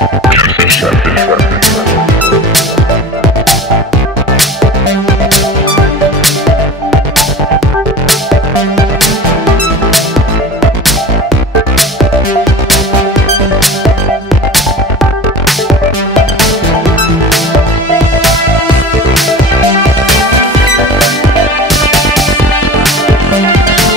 Yeah.